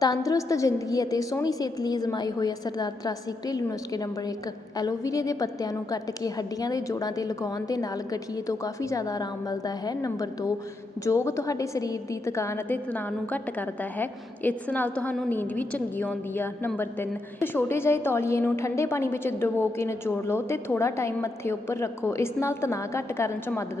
ਤੰਦਰੁਸਤ ਜ਼ਿੰਦਗੀ ਅਤੇ ਸੋਹਣੀ ਸਿਹਤ ਲਈ ਅਜ਼ਮਾਏ ਹੋਏ ਅਸਰਦਾਰ 83 ਘਰੇਲੂ ਨੁਸਖੇ ਨੰਬਰ ਇੱਕ ਐਲੋਵੀਰੇ ਦੇ ਪੱਤਿਆਂ ਨੂੰ ਕੱਟ ਕੇ ਹੱਡੀਆਂ ਦੇ ਜੋੜਾਂ 'ਤੇ ਲਗਾਉਣ ਦੇ ਨਾਲ ਗਠੀਏ ਤੋਂ ਕਾਫੀ ਜ਼ਿਆਦਾ ਆਰਾਮ ਮਿਲਦਾ ਹੈ। ਨੰਬਰ ਦੋ, ਯੋਗ ਤੁਹਾਡੇ ਸਰੀਰ ਦੀ ਥਕਾਨ ਅਤੇ ਤਣਾਅ ਨੂੰ ਘੱਟ ਕਰਦਾ ਹੈ। ਇਸ ਨਾਲ ਤੁਹਾਨੂੰ ਨੀਂਦ ਵੀ ਚੰਗੀ ਆਉਂਦੀ ਆ। ਨੰਬਰ ਤਿੰਨ, ਛੋਟੇ ਜਿਹੇ ਤੌਲੀਏ ਨੂੰ ਠੰਡੇ ਪਾਣੀ ਵਿੱਚ ਡੁਬੋ ਕੇ ਨਿਚੋੜ ਲਓ ਅਤੇ ਥੋੜ੍ਹਾ ਟਾਈਮ ਮੱਥੇ ਉੱਪਰ ਰੱਖੋ। ਇਸ ਨਾਲ ਤਣਾਅ ਘੱਟ ਕਰਨ 'ਚ ਮਦਦ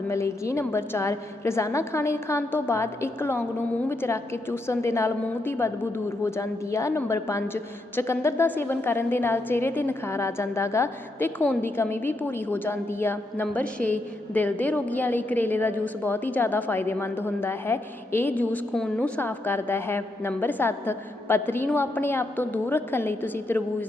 ਮਿਲੇਗੀ। ਨੰਬਰ ਚਾਰ, ਰੋਜ਼ਾਨਾ ਖਾਣੇ ਖਾਣ ਤੋਂ ਬਾਅਦ ਇੱਕ ਲੌਂਗ ਨੂੰ ਮੂੰਹ ਵਿੱਚ ਰੱਖ ਕੇ ਚੂਸਣ ਦੇ ਨਾਲ ਮੂੰਹ ਦੀ ਬਦਬੂ ਦੂਰ ਦੂਰ ਹੋ ਜਾਂਦੀ ਆ। ਨੰਬਰ 5 ਚਕੰਦਰ ਦਾ ਸੇਵਨ ਕਰਨ ਦੇ ਨਾਲ ਚਿਹਰੇ ਤੇ ਨਿਖਾਰ ਆ ਜਾਂਦਾਗਾ ਤੇ ਖੂਨ ਦੀ ਕਮੀ ਵੀ ਪੂਰੀ ਹੋ ਜਾਂਦੀ ਆ। ਨੰਬਰ 6 ਦਿਲ ਦੇ ਰੋਗੀਆਂ ਲਈ ਕਰੇਲੇ ਦਾ ਜੂਸ ਬਹੁਤ ਹੀ ਜ਼ਿਆਦਾ ਫਾਇਦੇਮੰਦ ਹੁੰਦਾ ਹੈ। ਇਹ ਜੂਸ ਖੂਨ ਨੂੰ ਸਾਫ਼ ਕਰਦਾ ਹੈ। ਨੰਬਰ 7 ਪੱਥਰੀ ਨੂੰ ਆਪਣੇ ਆਪ ਤੋਂ ਦੂਰ ਰੱਖਣ ਲਈ ਤੁਸੀਂ ਤਰਬੂਜ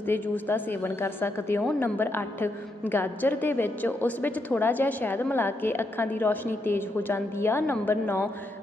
ਦੇ ਜੂਸ ਦਾ ਸੇਵਨ ਕਰ ਸਕਦੇ ਹੋ। ਨੰਬਰ 8 ਗਾਜਰ ਦੇ ਵਿੱਚ, ਉਸ ਵਿੱਚ ਥੋੜਾ ਜਿਹਾ ਸ਼ਹਿਦ ਮਿਲਾ ਕੇ ਅੱਖਾਂ ਦੀ ਰੌਸ਼ਨੀ ਤੇਜ਼ ਹੋ ਜਾਂਦੀ ਆ। ਨੰਬਰ 9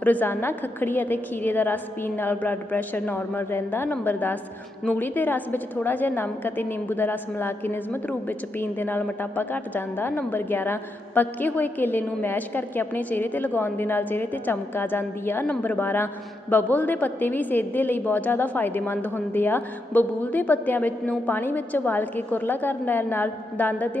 ਰੋਜ਼ਾਨਾ ਖੱਖੜੀ ਅਤੇ ਖੀਰੇ ਦਾ ਰਸ ਪੀਣ ਨਾਲ ਬਲੱਡ ਪ੍ਰੈਸ਼ਰ ਨਾਰਮਲ ਰਹਿੰਦਾ, ਨੰਬਰ 10 ਮੂਲੀ ਦੇ ਰਸ ਵਿੱਚ ਥੋੜਾ ਜਿਹਾ ਨਮਕ ਅਤੇ ਨਿੰਬੂ ਦਾ ਰਸ ਮਿਲਾ ਕੇ ਨਿਯਮਿਤ ਰੂਪ ਵਿੱਚ ਪੀਣ ਦੇ ਨਾਲ ਮੋਟਾਪਾ ਘਟ ਜਾਂਦਾ। ਨੰਬਰ 11 ਪੱਕੇ ਹੋਏ ਕੇਲੇ ਨੂੰ ਮੈਸ਼ ਕਰਕੇ ਆਪਣੇ ਚਿਹਰੇ ਤੇ ਲਗਾਉਣ ਦੇ ਨਾਲ ਚਿਹਰੇ ਤੇ ਚਮਕ ਆ ਜਾਂਦੀ ਆ। ਨੰਬਰ 12 ਬਬੂਲ ਦੇ ਪੱਤੇ ਵੀ ਸਿਹਤ ਦੇ ਲਈ ਬਹੁਤ ਜ਼ਿਆਦਾ ਫਾਇਦੇਮੰਦ ਹੁੰਦੇ ਆ। ਬਬੂਲ ਦੇ ਪੱਤਿਆਂ ਵਿੱਚ ਨੂੰ ਪਾਣੀ ਵਿੱਚ ਉਬਾਲ ਕੇ ਕੁਰਲਾ ਕਰਨ ਨਾਲ ਦੰਦ ਅਤੇ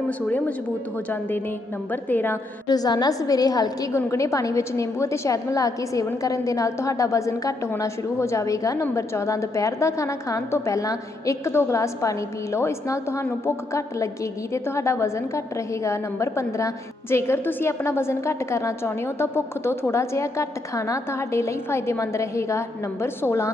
ਮਸੂੜੇ ਮਜ਼ਬੂਤ ਹੋ ਜਾਂਦੇ ਨੇ। ਨੰਬਰ 13 ਰੋਜ਼ਾਨਾ ਸਵੇਰੇ ਹਲਕੇ ਗੁਨਗੁਨੇ ਪਾਣੀ ਵਿੱਚ ਨਿੰਬੂ ਅਤੇ ਸ਼ਹਿਦ ਮਿਲਾ ਕੇ ਸੇਵਨ ਕਰਨ ਦੇ ਨਾਲ ਤੁਹਾਡਾ ਵਜ਼ਨ ਘੱਟ ਹੋਣਾ ਸ਼ੁਰੂ ਹੋ ਜਾਵੇਗਾ। ਨੰਬਰ 14 ਦੁਪਹਿਰ ਦਾ ਖਾਣਾ ਖਾਣ ਤੋਂ ਪਹਿਲਾਂ 1-2 ਗਲਾਸ ਪਾਣੀ ਪੀ ਲਓ। ਇਸ ਨਾਲ ਤੁਹਾਨੂੰ ਭੁੱਖ ਘੱਟ ਲੱਗੇਗੀ ਤੇ ਤੁਹਾਡਾ ਵਜ਼ਨ ਘੱਟ ਰਹੇਗਾ। ਨੰਬਰ 15 ਜੇਕਰ ਤੁਸੀਂ ਆਪਣਾ ਵਜ਼ਨ ਘੱਟ ਕਰਨਾ ਚਾਹੁੰਦੇ ਹੋ ਤਾਂ ਭੁੱਖ ਤੋਂ ਥੋੜਾ ਜਿਹਾ ਘੱਟ ਖਾਣਾ ਤੁਹਾਡੇ ਲਈ ਫਾਇਦੇਮੰਦ ਰਹੇਗਾ। ਨੰਬਰ 16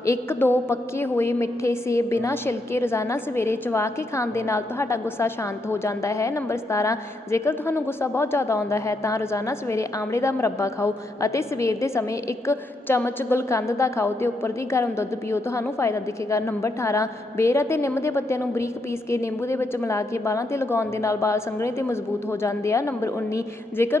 1-2 ਪੱਕੇ ਹੋਏ ਮਿੱਠੇ ਸੇਬ ਬਿਨਾਂ ਛਿਲਕੇ ਰੋਜ਼ਾਨਾ ਸਵੇਰੇ ਚਵਾ ਕੇ ਖਾਣ ਦੇ ਨਾਲ ਤੁਹਾਡਾ ਗੁੱਸਾ ਸ਼ਾਂਤ ਹੋ ਜਾਂਦਾ ਹੈ। ਨੰਬਰ 17 ਜੇਕਰ ਤੁਹਾਨੂੰ ਗੁੱਸਾ ਬਹੁਤ ਜ਼ਿਆਦਾ ਆਉਂਦਾ ਹੈ ਤਾਂ ਰੋਜ਼ਾਨਾ ਸਵੇਰੇ ਆਮਲੇ ਦਾ ਮੁਰੱਬਾ ਖਾਓ ਅਤੇ ਸਵੇਰ ਦੇ ਸਮੇਂ ਇੱਕ ਚਮਚ ਗੁਲਕੰਦ ਦਾ ਖਾਓ ਤੇ ਉੱਪਰ ਦੀ ਗਰਮ ਦੁੱਧ ਪੀਓ। ਤੁਹਾਨੂੰ ਫਾਇਦਾ ਦਿਖੇਗਾ। ਨੰਬਰ 18 ਬੇਰ ਅਤੇ ਨਿੰਮ ਦੇ ਪੱਤਿਆਂ ਨੂੰ ਬਰੀਕ ਪੀਸ ਕੇ ਨਿੰਬੂ ਦੇ ਵਿੱਚ ਮਿਲਾ ਕੇ ਬਾਲਾਂ ਤੇ ਲਗਾਉਣ ਦੇ ਨਾਲ ਬਾਲ ਸੰਘਣੇ ਤੇ ਮਜ਼ਬੂਤ ਹੋ ਜਾਂਦੇ ਆ। ਨੰਬਰ 19 ਜੇਕਰ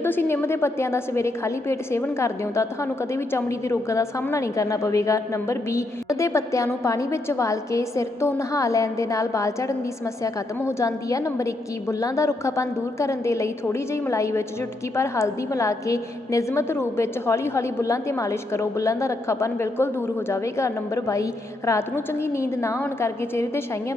ਤੁਸੀਂ ਨਿੰਮ ਦੇ ਪੱਤਿਆਂ ਦਾ ਸਵੇਰੇ ਖਾਲੀ ਪੇਟ ਸੇਵਨ ਕਰਦੇ ਹੋ, ਤਾਂ ਤੁਹਾਨੂੰ ਕਦੇ ਵੀ ਚਮੜੀ ਦੇ ਰੋਗਾਂ ਦਾ ਸਾਹਮਣਾ ਨਹੀਂ ਕਰਨਾ ਪਵੇਗਾ। ਨੰਬਰ 20 ਦੇ ਪੱਤਿਆਂ ਨੂੰ ਪਾਣੀ ਵਿੱਚ ਵਾਲ ਕੇ ਸਿਰ ਤੋਂ ਨਹਾ ਲੈਣ ਦੇ ਨਾਲ ਬਾਲ ਝੜਨ ਦੀ ਸਮੱਸਿਆ ਖਤਮ ਹੋ ਜਾਂਦੀ ਆ। ਨੰਬਰ 21 ਬੁੱਲਾਂ ਦਾ ਰੁੱਖਾਪਨ ਦੂਰ ਕਰਨ ਦੇ ਲਈ ਥੋੜੀ ਜਿਹੀ ਮਲਾਈ ਵਿੱਚ ਚੁਟਕੀ ਪਰ ਹਲਦੀ ਮਿਲਾ ਕੇ ਨਿਯਮਤ ਰੂਪ ਵਿੱਚ ਹੌਲੀ-ਹੌਲੀ ਬੁੱਲਾਂ ਤੇ ਮਾਲਿਸ਼ ਕਰੋ। ਬੁੱਲਾਂ ਦਾ ਰੱਖਾਪਨ ਬਿਲਕੁਲ ਦੂਰ ਹੋ ਜਾਵੇਗਾ। ਨੰਬਰ 22 ਰਾਤ ਨੂੰ ਚੰਗੀ ਨੀਂਦ ਨਾ ਆਉਣ ਕਰਕੇ ਚਿਹਰੇ ਤੇ ਛਾਈਆਂ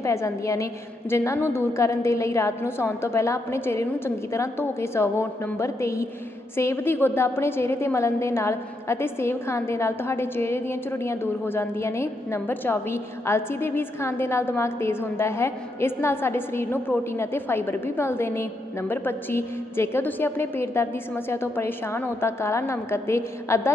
ਪੈ ਜਾਂਦੀਆਂ ਨੇ। ਜਿਨ੍ਹਾਂ ਨੂੰ ਦੂਰ ਕਰਨ ਦੇ ਲਈ ਰਾਤ ਨੂੰ ਸੌਣ ਤੋਂ ਪਹਿਲਾਂ ਆਪਣੇ ਚਿਹਰੇ ਨੂੰ ਚੰਗੀ ਤਰ੍ਹਾਂ ਧੋ ਕੇ ਸੌਵੋ। ਨੰਬਰ 23 ਸੇਬ ਦੀ ਗੁੱਦ ਆਪਣੇ ਚਿਹਰੇ ਤੇ ਮਲਣ ਦੇ ਨਾਲ ਅਤੇ ਸੇਬ ਖਾਣ ਦੇ ਨਾਲ ਤੁਹਾਡੇ ਚਿਹਰੇ ਦੀਆਂ ਝੁਰੜੀਆਂ ਦੂਰ ਹੋ ਜਾਂਦੀਆਂ ਨੇ। ਨੰਬਰ 24 ਅਲਸੀ ਦੇ ਬੀਜ ਖਾਣ ਦੇ ਨਾਲ ਦਿਮਾਗ ਤੇਜ਼ ਹੁੰਦਾ ਹੈ। ਇਸ ਨਾਲ ਸਾਡੇ ਸਰੀਰ ਨੂੰ ਪ੍ਰੋਟੀਨ ਅਤੇ ਫਾਈਬਰ ਵੀ ਮਿਲਦੇ ਨੇ। ਨੰਬਰ 25 ਜੇਕਰ ਤੁਸੀਂ ਆਪਣੇ ਪੇਟ ਦਰਦ ਦੀ ਸਮੱਸਿਆ ਤੋਂ ਪਰੇਸ਼ਾਨ ਹੋ ਤਾਂ ਕਾਲਾ ਨਮਕ ਅਤੇ ਅੱਧਾ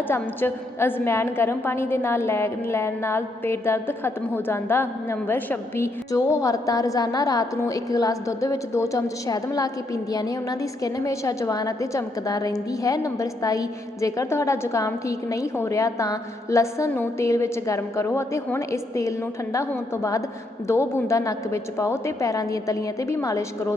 ਚਮਚ ਅਜਮੈਨ ਗਰਮ ਪਾਣੀ ਦੇ ਨਾਲ ਲੈ, ਲੈਣ ਨਾਲ ਪੇਟ ਦਰਦ ਖਤਮ ਹੋ ਜਾਂਦਾ। ਨੰਬਰ 26 ਜੋ ਔਰਤਾਂ ਰੋਜ਼ਾਨਾ ਰਾਤ ਨੂੰ ਇੱਕ ਗਲਾਸ ਦੁੱਧ ਵਿੱਚ 2 ਚਮਚ ਸ਼ਹਿਦ ਮਿਲਾ ਕੇ ਪੀਂਦੀਆਂ ਨੇ, ਉਹਨਾਂ ਦੀ ਸਕਿਨ ਹਮੇਸ਼ਾ ਜਵਾਨ ਅਤੇ ਚਮਕਦਾਰ ਰਹਿੰਦੀ ਹੈ। ਨੰਬਰ 27 ਜੇਕਰ ਤੁਹਾਡਾ ਜ਼ੁਕਾਮ ਠੀਕ ਨਹੀਂ ਹੋ ਰਿਹਾ ਤਾਂ ਲਸਣ ਨੂੰ ਤੇਲ ਵਿੱਚ ਗਰਮ ਕਰੋ ਅਤੇ ਹੁਣ ਇਸ ਤੇਲ ਨੂੰ ਠੰਡਾ ਹੋਣ ਤੋਂ ਬਾਅਦ ਦੋ ਬੂੰਦਾਂ ਨੱਕ ਵਿੱਚ ਪਾਓ ਤੇ ਪੈਰਾਂ ਦੀਆਂ ਤਲੀਆਂ ਤੇ ਵੀ ਮਾਲਿਸ਼ ਕਰੋ,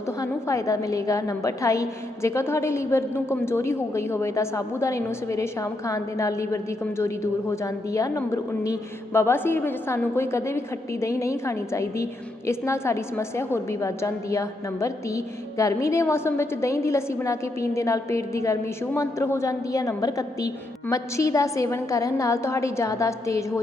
ਤੁਹਾਨੂੰ ਫਾਇਦਾ ਮਿਲੇਗਾ। ਨੰਬਰ 28 ਜੇਕਰ ਤੁਹਾਡੇ ਲੀਵਰ ਨੂੰ ਕਮਜ਼ੋਰੀ ਹੋ ਗਈ ਹੋਵੇ ਤਾਂ ਸਾਬੂਦਾਨੇ ਨੂੰ ਸਵੇਰੇ ਸ਼ਾਮ ਖਾਣ ਦੇ ਨਾਲ ਲੀਵਰ ਦੀ ਕਮਜ਼ੋਰੀ ਦੂਰ ਹੋ ਜਾਂਦੀ ਆ। ਨੰਬਰ 19 ਬਵਾਸੀਰ ਵਿੱਚ ਸਾਨੂੰ ਕੋਈ ਕਦੇ ਵੀ ਖੱਟੀ ਦਹੀਂ ਨਹੀਂ ਖਾਣੀ ਚਾਹੀਦੀ। ਇਸ ਨਾਲ ਸਾਡੀ ਸਮੱਸਿਆ ਹੋਰ ਵੀ ਵੱਧ ਜਾਂਦੀ ਆ। ਨੰਬਰ 30 ਗਰਮੀ ਦੇ ਮੌਸਮ ਵਿੱਚ ਦਹੀਂ ਦੀ ਲੱਸੀ ਬਣਾ ਕੇ ਪੀਣ ਦੇ ਨਾਲ ਪੇਟ ਦੀ ਗਰਮੀ ਛੂ ਮੰਤਰ ਹੋ ਜਾਂਦੀ ਆ। ਨੰਬਰ 31 ਮੱਛੀ ਦਾ ਸੇਵਨ ਕਰਨ ਨਾਲ ਤੁਹਾਡੀ ਯਾਦਾਸ਼ਤ ਤੇਜ਼ ਹੋ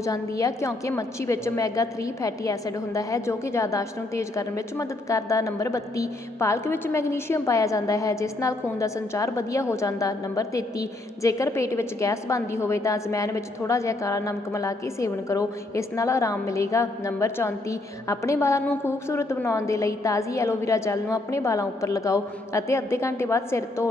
ਜਾਂਦੀ ਆ, ਕਿਉਂਕਿ ਮੱਛੀ ਵਿੱਚ ਓਮੇਗਾ 3 ਫੈਟੀ ਐਸਿਡ ਹੁੰਦਾ ਹੈ, ਜੋ ਕਿ ਯਾਦਾਸ਼ਤ ਨੂੰ ਤੇਜ਼ ਕਰਨ ਵਿੱਚ ਮਦਦ ਕਰਦਾ। ਨੰਬਰ 32 ਪਾਲਕ ਵਿੱਚ ਮੈਗਨੀਸ਼ੀਅਮ ਪਾਇਆ ਜਾਂਦਾ ਹੈ, ਜਿਸ ਨਾਲ ਖੂਨ ਦਾ ਸੰਚਾਰ ਵਧੀਆ ਹੋ ਜਾਂਦਾ। ਨੰਬਰ 33 ਜੇਕਰ ਪੇਟ ਵਿੱਚ ਗੈਸ ਬਣਦੀ ਹੋਵੇ ਤਾਂ ਅਜਮੈਨ ਵਿੱਚ ਥੋੜਾ ਜਿਹਾ ਕਾਲਾ ਨਮਕ ਮਿਲਾ ਕੇ ਸੇਵਨ ਕਰੋ। ਇਸ ਇਸ ਨਾਲ ਆਰਾਮ ਮਿਲੇਗਾ। ਨੰਬਰ 34 ਆਪਣੇ ਵਾਲਾਂ ਨੂੰ ਖੂਬਸੂਰਤ ਬਣਾਉਣ ਦੇ ਲਈ ਤਾਜ਼ੀ ਐਲੋਵੇਰਾ ਜੈਲ ਨੂੰ ਆਪਣੇ ਵਾਲਾਂ ਉੱਪਰ ਲਗਾਓ ਅਤੇ ਅੱਧੇ ਘੰਟੇ ਬਾਅਦ ਸਿਰ ਧੋ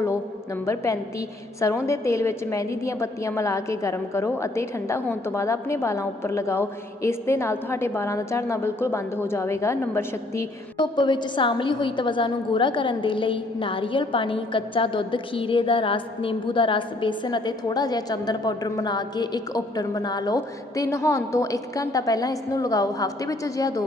ਲਓ। ਨੰਬਰ 35 ਸਰੋਂ ਦੇ ਤੇਲ ਵਿੱਚ ਮਹਿੰਦੀ ਦੀਆਂ ਪੱਤੀਆਂ ਮਿਲਾ ਕੇ ਗਰਮ ਕਰੋ ਅਤੇ ਠੰਡਾ ਹੋਣ ਤੋਂ ਬਾਅਦ ਆਪਣੇ ਵਾਲਾਂ ਉੱਪਰ ਲਗਾਓ। ਇਸ ਦੇ ਨਾਲ ਤੁਹਾਡੇ ਵਾਲਾਂ ਦਾ ਝੜਨਾ ਬਿਲਕੁਲ ਬੰਦ ਹੋ ਜਾਵੇਗਾ। ਨੰਬਰ 36 ਧੁੱਪ ਵਿੱਚ ਸਾਂਵਲੀ ਹੋਈ ਤਵਜਾ ਨੂੰ ਗੋਰਾ ਕਰਨ ਦੇ ਲਈ ਨਾਰੀਅਲ ਪਾਣੀ, ਕੱਚਾ ਦੁੱਧ, ਖੀਰੇ ਦਾ ਰਸ, ਨਿੰਬੂ ਦਾ ਰਸ, ਬੇਸਨ ਅਤੇ ਥੋੜਾ ਜਿਹਾ ਚੰਦਨ ਪਾਊਡਰ ਬਣਾ ਕੇ ਇੱਕ ਉਪਟਨ ਬਣਾ ਲਓ ਤੇ ਨਹਾਉਣ ਤੋਂ ਇੱਕ ਘੰਟਾ ਪਹਿਲਾਂ ਇਸ ਨੂੰ ਲਗਾਓ। ਹਫ਼ਤੇ ਵਿੱਚ ਅਜਿਹਾ ਦੋ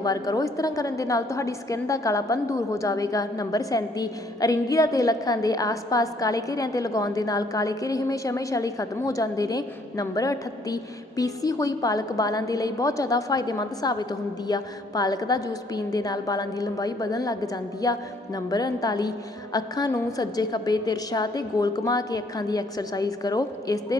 ਵਾਰ ਕਰੋ। ਇਸ ਤਰ੍ਹਾਂ ਕਰਨ ਦੇ ਨਾਲ ਤੁਹਾਡੀ ਸਕਿਨ ਦਾ ਕਾਲਾਪਨ ਦੂਰ ਹੋ ਜਾਵੇਗਾ। ਨੰਬਰ 37 ਰਿੰਗੀ ਦਾ ਤੇਲ ਅੱਖਾਂ ਦੇ ਆਸ-ਪਾਸ ਕਾਲੇ ਘੇਰਿਆਂ ਤੇ ਲਗਾਉਣ ਦੇ ਨਾਲ ਕਾਲੇ ਘੇਰੇ ਹਮੇਸ਼ਾ ਹਮੇਸ਼ਾ ਲਈ ਖਤਮ ਹੋ ਜਾਂਦੇ ਨੇ। ਨੰਬਰ 38 ਪੀਸੀ ਹੋਈ ਪਾਲਕ ਬਾਲਾਂ ਦੇ ਲਈ ਬਹੁਤ ਜ਼ਿਆਦਾ ਫਾਇਦੇਮੰਦ ਸਾਬਿਤ ਹੁੰਦੀ ਆ। ਪਾਲਕ ਦਾ ਜੂਸ ਪੀਣ ਦੇ ਨਾਲ ਬਾਲਾਂ ਦੀ ਲੰਬਾਈ ਵਧਣ ਲੱਗ ਜਾਂਦੀ ਆ। ਨੰਬਰ 39 ਅੱਖਾਂ ਨੂੰ ਸੱਜੇ ਖੱਬੇ ਤਿਰਛਾ ਤੇ ਗੋਲ ਘੁਮਾ ਕੇ ਅੱਖਾਂ ਦੀ ਐਕਸਰਸਾਈਜ਼ ਕਰੋ। ਇਸ ਦੇ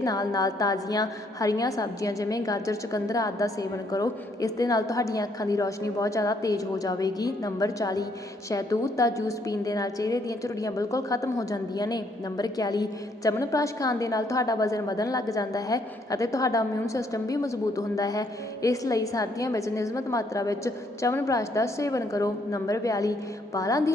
ਨਾਲ ਨਾਲ ਤਾਜ਼ੀਆਂ ਹਰੀਆਂ ਸਬਜ਼ੀਆਂ ਜਿਵੇਂ ਗਾਜਰ, ਚੁਕੰਦਰ ਆਦਿ ਦਾ ਸੇਵਨ ਕਰੋ। ਇਸ ਦੇ ਨਾਲ ਤੁਹਾਡੀਆਂ ਅੱਖਾਂ ਦੀ ਰੌਸ਼ਨੀ ਬਹੁਤ ਜ਼ਿਆਦਾ ਤੇਜ਼ ਹੋ ਜਾਵੇਗੀ। ਨੰਬਰ 40 ਸ਼ਹਿਤੂਤ ਦਾ ਜੂਸ ਪੀਣ ਦੇ ਨਾਲ ਚਿਹਰੇ ਦੀਆਂ ਝੁਰੜੀਆਂ ਬਿਲਕੁਲ ਖਤਮ ਹੋ ਜਾਂਦੀਆਂ ਨੇ। ਨੰਬਰ 41 ਚਮਨਪ੍ਰਾਸ਼ ਖਾਣ ਦੇ ਨਾਲ ਤੁਹਾਡਾ ਵਜ਼ਨ ਵਧਣ ਲੱਗ ਜਾਂਦਾ ਹੈ ਅਤੇ ਤੁਹਾਡਾ ਇਮਿਊਨ ਸਿਸਟਮ ਵੀ ਮਜ਼ਬੂਤ ਹੁੰਦਾ ਹੈ। ਇਸ ਲਈ ਸਰਦੀਆਂ ਵਿੱਚ ਨਿਯਮਤ ਮਾਤਰਾ ਵਿੱਚ ਚਮਨਪ੍ਰਾਸ਼ ਦਾ ਸੇਵਨ ਕਰੋ। ਨੰਬਰ 42 ਬਾਲਾਂ ਦੀ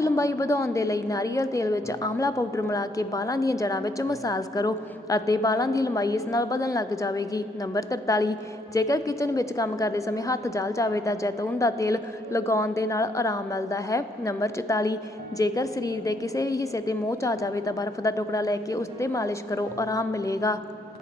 ਲੰਬਾਈ ਵਧਾਉਣ ਦੇ ਲਈ ਨਾਰੀਅਲ ਤੇਲ ਵਿੱਚ ਆਮਲਾ ਪਾਊਡਰ ਮਿਲਾ ਕੇ ਬਾਲਾਂ ਦੀਆਂ ਜੜ੍ਹਾਂ ਵਿੱਚ ਮਸਾਜ ਕਰੋ ਅਤੇ ਬਾਲਾਂ ਦੀ ਲੰਬਾਈ ਇਸ ਨਾਲ ਵਧਣ ਲੱਗ ਜਾਵੇਗੀ। ਨੰਬਰ 43 ਜੇਕਰ ਕਿਚਨ ਵਿੱਚ ਕੰਮ ਕਰਦੇ ਸਮੇਂ ਹੱਥ ਜਲ ਜਾਵੇ ਤਾਂ ਜੈਤੂਨ ਦਾ ਤੇਲ ਲਗਾਉਣ ਦੇ ਨਾਲ ਆਰਾਮ ਮਿਲਦਾ ਹੈ। ਨੰਬਰ 44 ਜੇਕਰ ਸਰੀਰ ਦੇ ਕਿਸੇ ਵੀ ਹਿੱਸੇ ਤੇ ਮੋਚ ਆ ਜਾਵੇ ਤਾਂ ਬਰਫ਼ ਦਾ ਟੁਕੜਾ ਲੈ ਕੇ ਉਸ ਤੇ ਮਾਲਿਸ਼ ਕਰੋ, ਆਰਾਮ ਮਿਲੇਗਾ।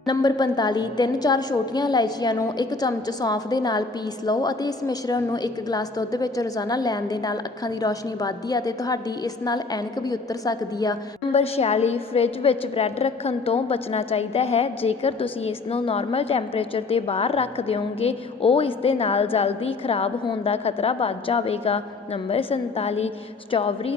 ਨੰਬਰ 45 ਤਿੰਨ ਚਾਰ ਛੋਟੀਆਂ ਇਲਾਇਚੀਆਂ ਨੂੰ ਇੱਕ ਚਮਚ ਸੌਂਫ ਦੇ ਨਾਲ ਪੀਸ ਲਓ ਅਤੇ ਇਸ ਮਿਸ਼ਰਣ ਨੂੰ ਇੱਕ ਗਲਾਸ ਦੁੱਧ ਵਿੱਚ ਰੋਜ਼ਾਨਾ ਲੈਣ ਦੇ ਨਾਲ ਅੱਖਾਂ ਦੀ ਰੌਸ਼ਨੀ ਵੱਧਦੀ ਹੈ ਅਤੇ ਤੁਹਾਡੀ ਇਸ ਨਾਲ ਐਨਕ ਵੀ ਉਤਰ ਸਕਦੀ ਆ। ਨੰਬਰ 46 ਫ੍ਰਿਜ ਵਿੱਚ ਬ੍ਰੈਡ ਰੱਖਣ ਤੋਂ ਬਚਣਾ ਚਾਹੀਦਾ ਹੈ। ਜੇਕਰ ਤੁਸੀਂ ਇਸ ਨੂੰ ਨਾਰਮਲ ਟੈਂਪਰੇਚਰ ਤੇ ਬਾਹਰ ਰੱਖ ਦਿਓਗੇ, ਉਹ ਇਸ ਦੇ ਨਾਲ ਜਲਦੀ ਖਰਾਬ ਹੋਣ ਦਾ ਖਤਰਾ ਵੱਧ ਜਾਵੇਗਾ। ਨੰਬਰ 47 ਸਟ੍ਰਾਬੇਰੀ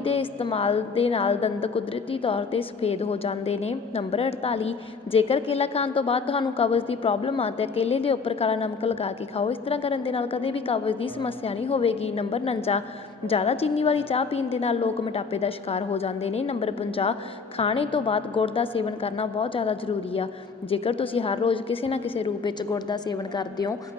ਦੇ ਇਸਤੇਮਾਲ ਦੇ ਨਾਲ ਦੰਦ ਕੁਦਰਤੀ ਤੌਰ ਤੇ ਸਫੇਦ ਹੋ ਜਾਂਦੇ ਨੇ। ਨੰਬਰ 48 ਜੇਕਰ ਕੇਲਾ ਖਾਣ ਤੋਂ ਬਾਅਦ ਤੁਹਾਨੂੰ ਕਬਜ਼ ਦੀ ਪ੍ਰੋਬਲਮ ਆ ਤਾਂ ਕੇਲੇ ਦੇ ਉੱਪਰ ਕਾਲਾ ਨਮਕ ਲਗਾ ਕੇ ਖਾਓ। ਇਸ ਤਰ੍ਹਾਂ ਕਰਨ ਦੇ ਨਾਲ ਕਦੇ ਵੀ ਕਬਜ਼ ਦੀ ਸਮੱਸਿਆ ਨਹੀਂ ਹੋਵੇਗੀ। ਨੰਬਰ 49 ਜ਼ਿਆਦਾ ਚੀਨੀ ਵਾਲੀ ਚਾਹ ਪੀਣ ਦੇ ਨਾਲ ਲੋਕ ਮੋਟਾਪੇ ਦਾ ਸ਼ਿਕਾਰ ਹੋ ਜਾਂਦੇ ਨੇ। ਨੰਬਰ 50 ਖਾਣੇ ਤੋਂ ਬਾਅਦ ਗੁੜ ਦਾ ਸੇਵਨ ਕਰਨਾ ਬਹੁਤ ਜ਼ਿਆਦਾ ਜ਼ਰੂਰੀ ਆ। ਜੇਕਰ ਤੁਸੀਂ ਹਰ ਰੋਜ਼ ਕਿਸੇ ਨਾ ਕਿਸੇ ਰੂਪ ਵਿੱਚ ਗੁੜ ਦਾ ਸੇਵਨ ਕਰਦੇ ਹੋ,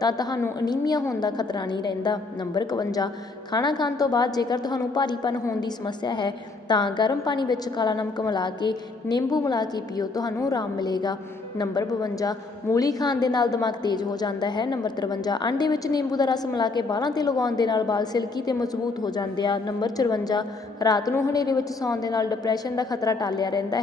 ਤਾਂ ਤੁਹਾਨੂੰ ਅਨੀਮੀਆ ਹੋਣ ਦਾ ਖਤਰਾ ਨਹੀਂ ਰਹਿੰਦਾ। ਨੰਬਰ 51 ਖਾਣਾ ਖਾਣ ਤੋਂ ਬਾਅਦ ਜੇਕਰ ਤੁਹਾਨੂੰ ਭਾਰੀਪਨ ਹੋਣ ਦੀ ਸਮੱਸਿਆ ਹੈ, ਤਾਂ ਗਰਮ ਪਾਣੀ ਵਿੱਚ ਕਾਲਾ ਨਮਕ ਮਿਲਾ ਕੇ, ਨਿੰਬੂ ਮਿਲਾ ਕੇ ਪੀਓ। ਤੁਹਾਨੂੰ ਆਰਾਮ ਮਿਲੇਗਾ। ਨੰਬਰ 52 ਮੂਲੀ ਖਾਣ ਦੇ ਨਾਲ ਦਿਮਾਗ ਤੇਜ਼ ਹੋ ਜਾਂਦਾ ਹੈ। ਨੰਬਰ 53 ਅੰਡੇ ਵਿੱਚ ਨਿੰਬੂ ਦਾ ਰਸ ਮਿਲਾ ਕੇ ਬਾਲਾਂ ਤੇ ਲਗਾਉਣ ਦੇ ਨਾਲ ਬਾਲ ਸਿਲਕੀ ਤੇ ਮਜ਼ਬੂਤ ਹੋ ਜਾਂਦੇ ਆ। ਨੰਬਰ 54 ਰਾਤ ਨੂੰ ਹਨੇਰੇ ਵਿੱਚ ਸੌਣ ਦੇ ਨਾਲ ਡਿਪਰੈਸ਼ਨ ਦਾ ਖਤਰਾ ਟਾਲਿਆ ਰਹਿੰਦਾ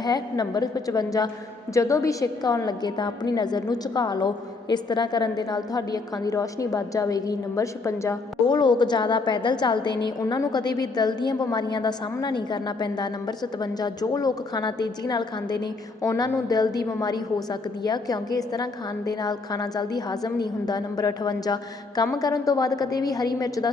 ਹੈ। ਨੰਬਰ 55 ਜਦੋਂ ਵੀ ਛਿੱਕ ਆਉਣ ਲੱਗੇ ਤਾਂ ਆਪਣੀ ਨਜ਼ਰ ਨੂੰ ਝੁਕਾ ਲਓ। ਇਸ ਤਰ੍ਹਾਂ ਕਰਨ ਦੇ ਨਾਲ ਤੁਹਾਡੀ ਅੱਖਾਂ ਦੀ ਰੌਸ਼ਨੀ ਵੱਧ ਜਾਵੇਗੀ। ਨੰਬਰ 56 ਉਹ ਲੋਕ ਜ਼ਿਆਦਾ ਪੈਦਲ ਚੱਲਦੇ ਨੇ, ਉਹਨਾਂ ਨੂੰ ਕਦੇ ਵੀ ਦਿਲ ਦੀਆਂ ਬਿਮਾਰੀਆਂ ਦਾ ਸਾਹਮਣਾ ਨਹੀਂ ਕਰਨਾ ਪੈਂਦਾ। ਨੰਬਰ 57 ਜੋ ਲੋਕ ਖਾਣਾ ਤੇਜ਼ੀ ਨਾਲ ਖਾਂਦੇ ਨੇ, ਉਹਨਾਂ ਨੂੰ ਦਿਲ ਦੀ ਬਿਮਾਰੀ ਹੋ ਸਕਦੀ ਆ, ਕਿਉਂਕਿ ਇਸ ਤਰ੍ਹਾਂ ਖਾਣ ਦੇ ਨਾਲ ਖਾਣਾ ਜਲਦੀ ਹਾਜ਼ਮ ਨਹੀਂ ਹੁੰਦਾ। ਨੰਬਰ 58 ਕੰਮ ਕਰਨ ਤੋਂ ਬਾਅਦ ਕਦੇ ਵੀ ਹਰੀ ਮਿਰਚ ਦਾ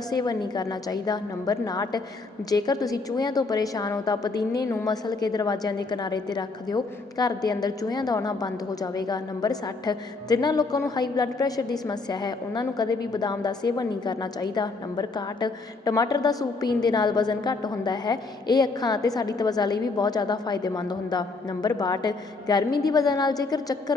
ਸੇਵਨ ਨਹੀਂ ਕਰਨਾ ਚਾਹੀਦਾ। ਨੰਬਰ 59 ਜੇਕਰ ਤੁਸੀਂ ਚੂਹਿਆਂ ਤੋਂ ਪਰੇਸ਼ਾਨ ਹੋ, ਤਾਂ ਪੁਦੀਨੇ ਨੂੰ ਮਸਲ ਕੇ ਦਰਵਾਜ਼ਿਆਂ ਦੇ ਕਿਨਾਰੇ ਤੇ ਰੱਖ ਦਿਓ। ਘਰ ਦੇ ਅੰਦਰ ਚੂਹਿਆਂ ਦਾ ਆਉਣਾ ਬੰਦ ਹੋ ਜਾਵੇਗਾ। ਨੰਬਰ 60 ਜਿਨ੍ਹਾਂ ਲੋਕਾਂ ਨੂੰ ਹਾਈ ਬਲੱਡ ਪ੍ਰੈਸ਼ਰ ਦੀ ਸਮੱਸਿਆ ਹੈ। ਉਹਨਾਂ ਨੂੰ ਕਦੇ ਵੀ ਬਦਾਮ ਦਾ ਸੇਵਨ ਨਹੀਂ ਕਰਨਾ ਚਾਹੀਦਾ। ਨੰਬਰ 61 ਟਮਾਟਰ ਦਾ ਸੂਪ ਪੀਣ ਦੇ ਨਾਲ ਵਜ਼ਨ ਘੱਟ ਹੁੰਦਾ ਹੈ। ਇਹ ਅੱਖਾਂ ਅਤੇ ਸਾਡੀ ਤਵਚਾ ਲਈ ਵੀ ਬਹੁਤ ਜ਼ਿਆਦਾ ਫਾਇਦੇਮੰਦ ਹੁੰਦਾ। ਨੰਬਰ 62 ਗਰਮੀ ਦੀ ਵਜ੍ਹਾ ਨਾਲ ਜੇਕਰ ਚੱਕਰ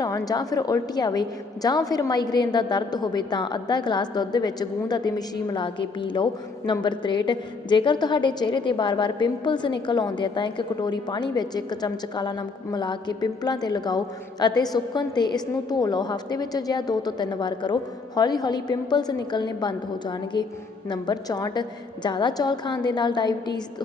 ਆਉਣ ਜਾਂ ਫਿਰ ਉਲਟੀ ਆਵੇ ਜਾਂ ਫਿਰ ਮਾਈਗ੍ਰੇਨ ਦਾ ਦਰਦ ਹੋਵੇ ਤਾਂ ਅੱਧਾ ਗਲਾਸ ਦੁੱਧ ਵਿੱਚ ਗੂੰਦ ਅਤੇ ਮਿਸ਼ਰੀ ਮਿਲਾ ਕੇ ਪੀ ਲਓ। ਨੰਬਰ 63 ਜੇਕਰ ਤੁਹਾਡੇ ਚਿਹਰੇ ਤੇ ਬਾਰ-ਬਾਰ ਪਿੰਪਲਸ ਨਿਕਲ ਆਉਂਦੇ ਆ ਤਾਂ ਇੱਕ ਕਟੋਰੀ ਪਾਣੀ ਵਿੱਚ ਇੱਕ ਚਮਚ ਕਾਲਾ ਨਮਕ ਮਿਲਾ ਕੇ ਪਿੰਪਲਾਂ ਤੇ ਲਗਾਓ ਅਤੇ ਸੁੱਕਣ ਤੇ ਇਸ ਨੂੰ ਧੋ ਲਓ। ਹਫ਼ਤੇ ਵਿੱਚ ਜਾਂ ਦੋ ਤੋਂ ਤਿੰਨ ਵਾਰ ਕਰੋ। ਹੌਲੀ-ਹੌਲੀ ਪਿੰਪਲਸ ਨਿਕਲਣੇ ਬੰਦ ਹੋ ਜਾਣਗੇ। ਨੰਬਰ 64 ਜ਼ਿਆਦਾ ਚੌਲ ਖਾਣ ਦੇ ਨਾਲ ਡਾਇਬਟੀਜ਼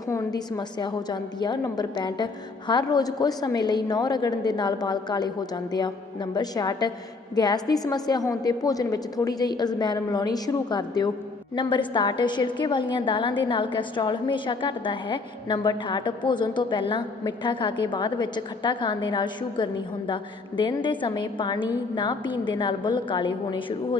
ਹੋਣ ਦੀ ਸਮੱਸਿਆ ਹੋ ਜਾਂਦੀ ਆ। ਨੰਬਰ 65 ਹਰ ਰੋਜ਼ ਕੁਝ ਸਮੇਂ ਲਈ ਨਹੁੰ ਰਗੜਨ ਦੇ ਨਾਲ ਵਾਲ ਕਾਲੇ ਹੋ ਜਾਂਦੇ ਆ। ਨੰਬਰ 66 ਗੈਸ ਦੀ ਸਮੱਸਿਆ ਹੋਣ ਤੇ ਭੋਜਨ ਵਿੱਚ ਥੋੜੀ ਜਿਹੀ ਅਜਮੈਨ ਮਿਲਾਉਣੀ ਸ਼ੁਰੂ ਕਰ ਦਿਓ। ਨੰਬਰ 67 ਛਿਲਕੇ ਵਾਲੀਆਂ ਦਾਲਾਂ ਦੇ ਨਾਲ ਕੋਲੇਸਟ੍ਰੋਲ ਹਮੇਸ਼ਾ ਘਟਦਾ ਹੈ। ਨੰਬਰ 68 ਭੋਜਨ ਤੋਂ ਪਹਿਲਾਂ ਮਿੱਠਾ ਖਾ ਕੇ ਬਾਅਦ ਵਿੱਚ ਖੱਟਾ ਖਾਣ ਦੇ ਨਾਲ ਸ਼ੂਗਰ ਨਹੀਂ ਹੁੰਦਾ। ਦਿਨ ਦੇ ਸਮੇਂ ਪਾਣੀ ਨਾ ਪੀਣ ਦੇ ਨਾਲ ਬੁੱਲ ਕਾਲੇ ਹੋਣੇ ਸ਼ੁਰੂ ਹੋ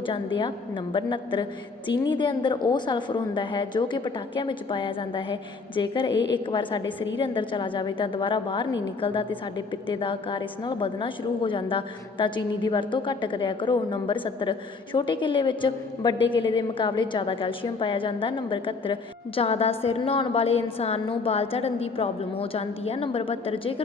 ਜਾਂਦੇ ਆ। ਨੰਬਰ 69 ਚੀਨੀ ਦੇ ਅੰਦਰ ਉਹ ਸਲਫਰ ਹੁੰਦਾ ਹੈ ਜੋ ਕਿ ਪਟਾਕਿਆਂ ਵਿੱਚ ਪਾਇਆ ਜਾਂਦਾ ਹੈ। ਜੇਕਰ ਇਹ ਇੱਕ ਵਾਰ ਸਾਡੇ ਸਰੀਰ ਅੰਦਰ ਚਲਾ ਜਾਵੇ ਤਾਂ ਦੁਬਾਰਾ ਬਾਹਰ ਨਹੀਂ ਨਿਕਲਦਾ ਤੇ ਸਾਡੇ ਪਿੱਤੇ ਦਾ ਆਕਾਰ ਇਸ ਨਾਲ ਵਧਣਾ ਸ਼ੁਰੂ ਹੋ ਜਾਂਦਾ। ਤਾਂ ਚੀਨੀ ਦੀ ਵਰਤੋਂ ਘੱਟ ਕਰਿਆ ਕਰੋ। ਨੰਬਰ 70 ਛੋਟੇ ਕੇਲੇ ਵਿੱਚ ਵੱਡੇ ਕੇਲੇ ਦੇ ਮੁਕਾਬਲੇ ਜ਼ਿਆਦਾ ਕੈਲਸ਼ੀਅਮ ਪਾਇਆ ਜਾਂਦਾ, ਨੰਬਰ 71 ਜ਼ਿਆਦਾ ਸਿਰ ਨਹਾਉਣ ਵਾਲੇ ਇਨਸਾਨ ਨੂੰ ਬਾਲ ਝੜਨ ਦੀ ਪ੍ਰੋਬਲਮ ਹੋ ਜਾਂਦੀ ਹੈ। ਨੰਬਰ 72 ਜੇਕਰ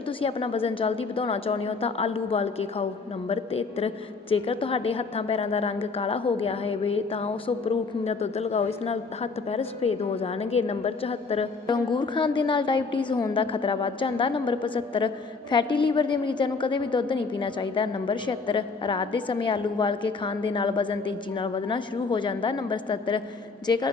ਤੁਸੀਂ ਆਪਣਾ ਵਜ਼ਨ ਜਲਦੀ ਵਧਾਉਣਾ ਚਾਹੁੰਦੇ ਹੋ, ਤਾਂ ਆਲੂ ਉਬਾਲ ਕੇ ਖਾਓ। ਨੰਬਰ 73 ਜੇਕਰ ਤੁਹਾਡੇ ਹੱਥਾਂ ਪੈਰਾਂ ਦਾ ਰੰਗ ਕਾਲਾ ਹੋ ਗਿਆ ਹੋਵੇ, ਤਾਂ ਉਸ ਉੱਪਰ ਊਠਨੀ ਦਾ ਦੁੱਧ ਲਗਾਓ। ਇਸ ਨਾਲ ਹੱਥ ਪੈਰ ਸਫੇਦ ਹੋ ਜਾਣਗੇ। ਨੰਬਰ 74 ਅੰਗੂਰ ਖਾਣ ਦੇ ਨਾਲ ਡਾਇਬਟੀਜ਼ ਹੋਣ ਦਾ ਖਤਰਾ ਵੱਧ ਜਾਂਦਾ। ਨੰਬਰ 75 ਫੈਟੀ ਲੀਵਰ ਦੇ ਮਰੀਜ਼ਾਂ ਨੂੰ ਕਦੇ ਵੀ ਦੁੱਧ ਨਹੀਂ ਪੀਣਾ ਚਾਹੀਦਾ। ਨੰਬਰ 76 ਰਾਤ ਦੇ ਸਮੇਂ ਆਲੂ ਉਬਾਲ ਕੇ ਖਾਣ ਦੇ ਨਾਲ ਵਜ਼ਨ ਤੇਜ਼ੀ ਨਾਲ ਵਧਣਾ ਸ਼ੁਰੂ ਹੋ ਜਾਂਦਾ। ਨੰਬਰ 77 ਜੇਕਰ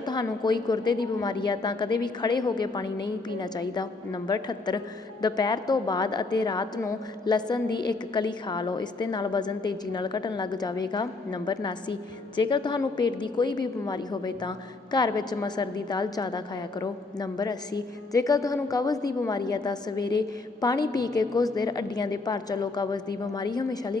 ਤੁਹਾਨੂੰ ਕੋਈ ਗੁਰਦੇ ਦੀ ਬਿਮਾਰੀ ਆ ਤਾਂ ਕਦੇ ਵੀ ਖੜ੍ਹੇ ਹੋ ਕੇ ਪਾਣੀ ਨਹੀਂ ਪੀਣਾ ਚਾਹੀਦਾ। ਨੰਬਰ 78 ਦੁਪਹਿਰ ਤੋਂ ਬਾਅਦ ਅਤੇ ਰਾਤ ਨੂੰ ਲਸਣ ਦੀ ਇੱਕ ਕਲੀ ਖਾ ਲਓ। ਇਸ ਦੇ ਨਾਲ ਵਜ਼ਨ ਤੇਜ਼ੀ ਨਾਲ ਘਟਣ ਲੱਗ ਜਾਵੇਗਾ। ਨੰਬਰ 79 ਜੇਕਰ ਤੁਹਾਨੂੰ ਪੇਟ ਦੀ ਕੋਈ ਵੀ ਬਿਮਾਰੀ ਹੋਵੇ ਤਾਂ ਘਰ ਵਿੱਚ ਮਸਰ ਦੀ ਦਾਲ ਜ਼ਿਆਦਾ ਖਾਇਆ ਕਰੋ। ਨੰਬਰ 80 ਜੇਕਰ ਤੁਹਾਨੂੰ ਕਬਜ਼ ਦੀ ਬਿਮਾਰੀ ਹੈ ਤਾਂ ਸਵੇਰੇ ਪਾਣੀ ਪੀ ਕੇ ਕੁਝ ਦੇਰ ਅੱਡੀਆਂ ਦੇ ਭਾਰ ਚੱਲੋ। ਕਬਜ਼ ਦੀ ਬਿਮਾਰੀ ਹਮੇਸ਼ਾ ਲਈ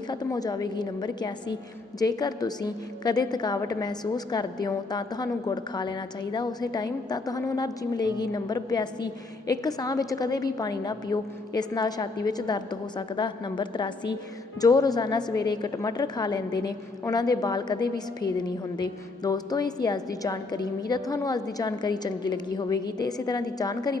ਖਤਮ ਹੋ ਜਾਵੇਗੀ। ਨੰਬਰ 81 ਜੇਕਰ ਤੁਸੀਂ ਕਦੇ ਥਕਾਵਟ ਮਹਿਸੂਸ ਕਰਦੇ ਹੋ ਤਾਂ ਤੁਹਾਨੂੰ ਗੁੜ ਖਾ ਲੈਣਾ ਚਾਹੀਦਾ। ਉਸੇ ਟਾਈਮ ਤਾਂ ਤੁਹਾਨੂੰ એનર્ਜੀ ਮਿਲੇਗੀ। ਨੰਬਰ 82 ਇੱਕ ਸਾਹ ਵਿੱਚ ਕਦੇ ਵੀ ਪਾਣੀ ਨਾ ਪੀਓ। ਇਸ ਨਾਲ ਛਾਤੀ ਵਿੱਚ ਦਰਦ ਹੋ ਸਕਦਾ। ਨੰਬਰ 83 ਜੋ ਰੋਜ਼ਾਨਾ ਸਵੇਰੇ ਇੱਕ ਟਮਾਟਰ ਖਾ ਲੈਂਦੇ ਨੇ, ਉਹਨਾਂ ਦੇ ਵਾਲ ਕਦੇ ਵੀ ਸਫੇਦ ਨਹੀਂ ਹੁੰਦੇ। ਦੋਸਤੋ ਇਹ ਸੀ ਅੱਜ ਦੀ ਜਾਣਕਾਰੀ, ਉਮੀਦ ਹੈ ਤੁਹਾਨੂੰ ਅੱਜ ਦੀ ਜਾਣਕਾਰੀ ਚੰਗੀ ਲੱਗੀ ਹੋਵੇਗੀ ਤੇ ਇਸੇ ਤਰ੍ਹਾਂ ਦੀ ਜਾਣਕਾਰੀ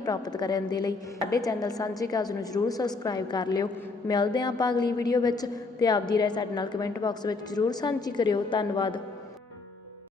ਪ੍ਰਾਪਤ ਕਰਨ ਦੇ ਲਈ ਸਾਡੇ ਚੈਨਲ ਸਾਂਝੇ ਕਾਜ ਨੂੰ ਜਰੂਰ ਸਬਸਕ੍ਰਾਈਬ ਕਰ ਲਿਓ। ਮਿਲਦੇ ਹਾਂ ਆਪਾਂ ਅਗਲੀ ਵੀਡੀਓ ਵਿੱਚ ਤੇ ਆਪਦੀ ਰਾਏ ਸਾਡੇ ਨਾਲ ਕਮੈਂਟ ਬਾਕਸ ਵਿੱਚ ਜਰੂਰ ਸਾਂਝੀ ਕਰਿਓ। ਧੰਨਵਾਦ।